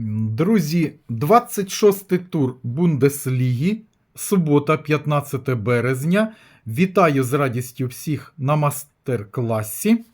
Друзі, 26-й тур Бундесліги, субота, 15 березня. Вітаю з радістю всіх на мастер-класі.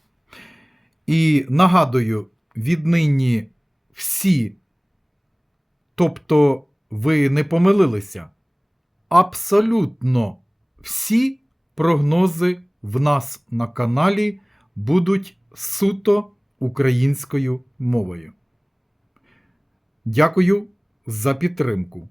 І нагадую, віднині всі, тобто ви не помилилися, абсолютно всі прогнози в нас на каналі будуть суто українською мовою. Дякую за підтримку,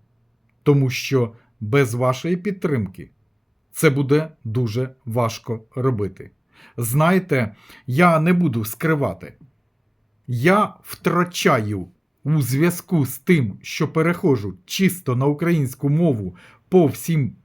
тому що без вашої підтримки це буде дуже важко робити. Знаєте, я не буду скривати. Я втрачаю у зв'язку з тим, що переходжу чисто на українську мову по всім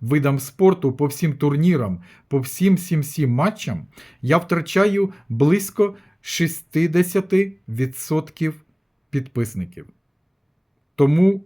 видам спорту, по всім турнірам, по всім всім всім матчам, я втрачаю близько 60% підписників. Тому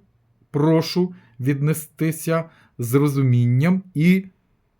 прошу віднестися з розумінням і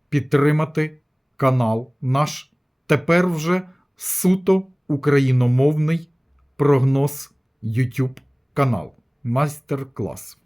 підтримати канал наш тепер вже суто україномовний прогноз YouTube канал. Майстер-клас.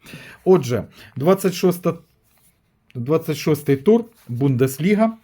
Отже, 26, 26 тур Бундесліга.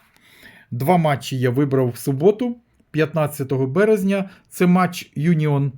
Два матчі я вибрав в суботу, 15 березня. Це матч Юніон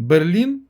Берлін,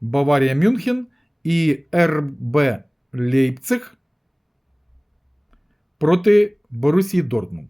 Баварія Мюнхен і РБ Лейпциг проти Борусії Дортмунд.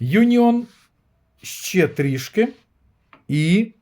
Юніон ще трішки і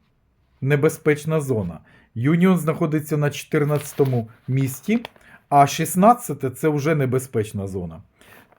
небезпечна зона. Юніон знаходиться на 14 місці, а 16 це вже небезпечна зона.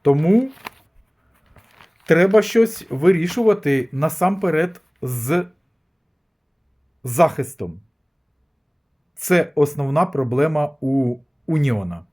Тому треба щось вирішувати насамперед з захистом. Це основна проблема у Уніона.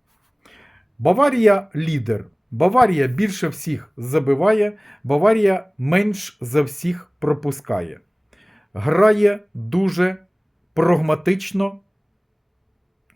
Баварія лідер. Баварія більше всіх забиває, Баварія менш за всіх пропускає. Грає дуже прагматично.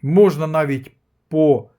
Можна навіть по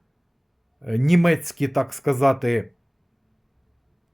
німецьки, так сказати,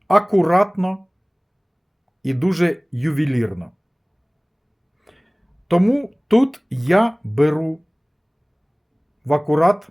акуратно і дуже ювелірно. Тому тут я беру в акурат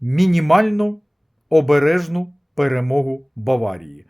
мінімальну обережну перемогу Баварії.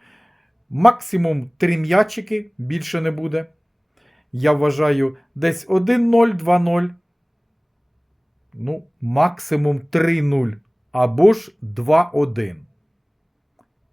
Максимум три м'ячики більше не буде. Я вважаю, десь 1-0, 2-0. Ну, максимум 3-0 або ж 2-1.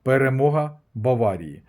Перемога Баварії.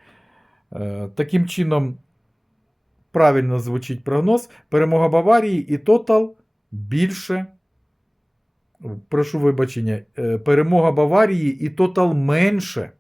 Е, таким чином, правильно звучить прогноз. Перемога Баварії і тотал більше. Прошу вибачення, е, перемога Баварії і тотал менше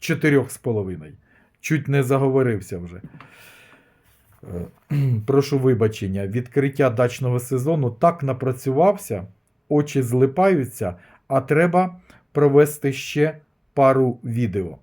4,5. Чуть не заговорився вже. Е, Прошу вибачення, відкриття дачного сезону так напрацювався, очі злипаються, а треба провести ще пару відео.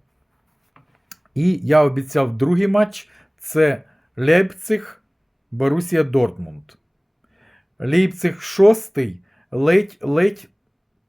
І я обіцяв другий матч це Лейпциг, Борусія Дортмунд. Лейпциг шостий ледь-ледь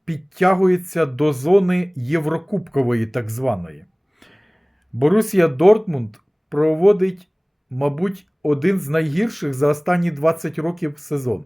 підтягується до зони Єврокубкової, так званої. Борусія Дортмунд проводить, мабуть, один з найгірших за останні 20 років сезон.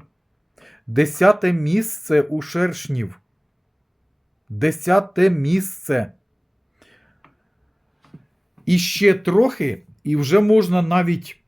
Десяте місце у шершнів. Десяте місце. І ще трохи, і вже можна навіть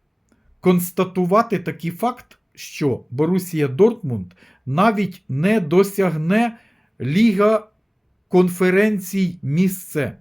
констатувати такий факт, що Борусія Дортмунд навіть не досягне Ліга конференцій місце.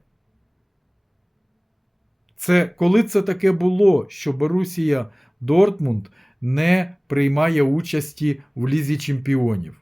Це коли це таке було, що Борусія Дортмунд не приймає участі в Лізі Чемпіонів?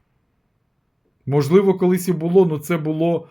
Можливо, колись і було, але це було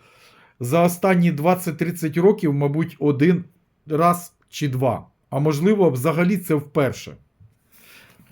за останні 20-30 років, мабуть, один раз чи два. А можливо, взагалі це вперше.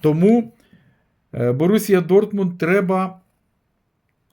Тому е, Борусія Дортмунд треба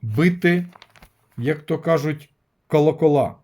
бити, як то кажуть, колокола.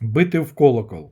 Бити в колокол.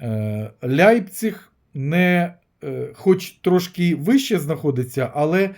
Е, Ляйпциг не, е, хоч трошки вище знаходиться, але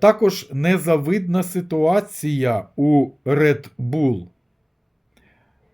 також незавидна ситуація у Red Bull.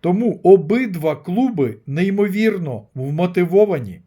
Тому обидва клуби неймовірно вмотивовані.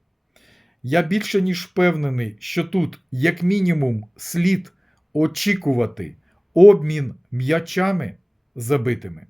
Я більше ніж впевнений, що тут, як мінімум, слід очікувати обмін м'ячами забитими.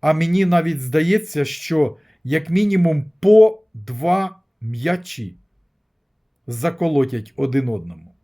А мені навіть здається, що як мінімум по два м'ячі заколотять один одному.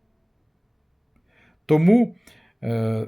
Тому е,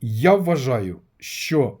я вважаю, що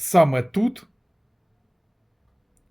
саме тут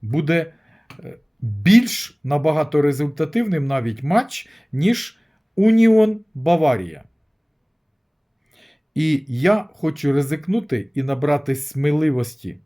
буде е, більш набагато результативним навіть матч, ніж Уніон Баварія. І я хочу ризикнути і набрати сміливості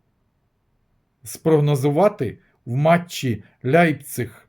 спрогнозувати в матчі Ляйпциг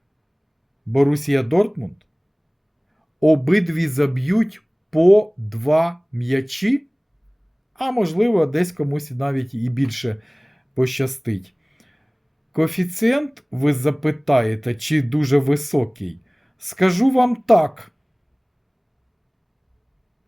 Борусія Дортмунд обидві заб'ють по два м'ячі, а можливо, десь комусь навіть і більше пощастить. Коефіцієнт, ви запитаєте, чи дуже високий? Скажу вам так.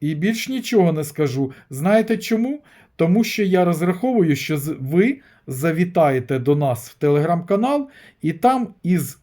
І більш нічого не скажу. Знаєте чому? Тому що я розраховую, що ви завітаєте до нас в телеграм-канал, і там із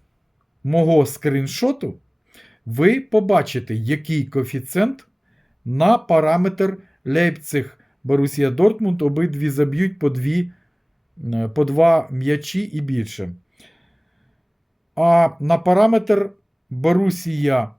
мого скріншоту ви побачите, який коефіцієнт на параметр Лейпциг Борусія Дортмунд обидві заб'ють по, дві, е, по два м'ячі і більше. А на параметр Борусія,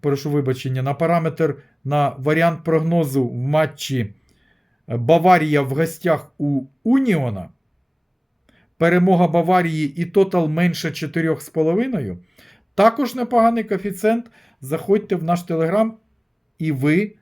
прошу вибачення, на параметр на варіант прогнозу в матчі Баварія в гостях у Уніона. Перемога Баварії і тотал менше 4,5. Також непоганий коефіцієнт. Заходьте в наш телеграм, і ви е,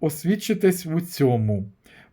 освідчитесь у цьому.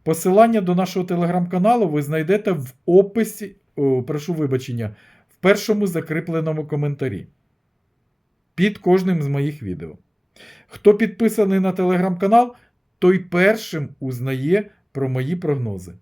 Посилання до нашого телеграм-каналу ви знайдете в описі, о, прошу вибачення, в першому закріпленому коментарі. Під кожним з моїх відео. Хто підписаний на телеграм-канал, той першим узнає про мої прогнози.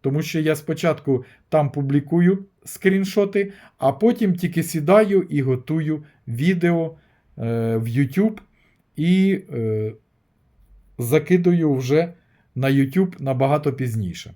Тому що я спочатку там публікую скріншоти, а потім тільки сідаю і готую відео е, в YouTube і е, закидую вже на YouTube набагато пізніше.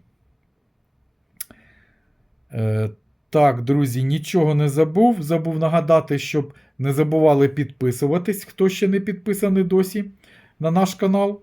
Е, так, друзі, нічого не забув. Забув нагадати, щоб не забували підписуватись, хто ще не підписаний досі на наш канал.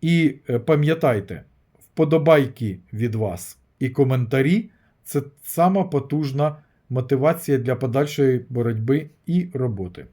І е, пам'ятайте, вподобайки від вас і коментарі це сама потужна мотивація для подальшої боротьби і роботи.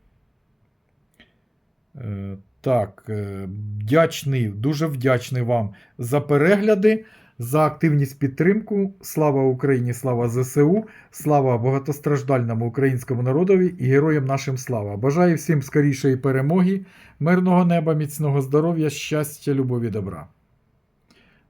Е, Так, е, вдячний, дуже вдячний вам за перегляди, за активність підтримку. Слава Україні, слава ЗСУ, слава багатостраждальному українському народові і героям нашим слава. Бажаю всім скорішої перемоги, мирного неба, міцного здоров'я, щастя, любові, добра.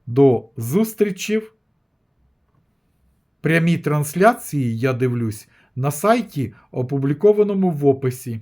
До зустрічів. Прямі трансляції я дивлюсь на сайті, опублікованому в описі.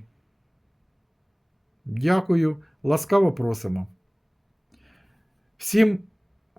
Дякую, ласкаво просимо. Всім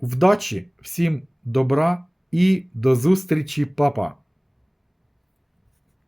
вдачі, всім добра і до зустрічі, папа!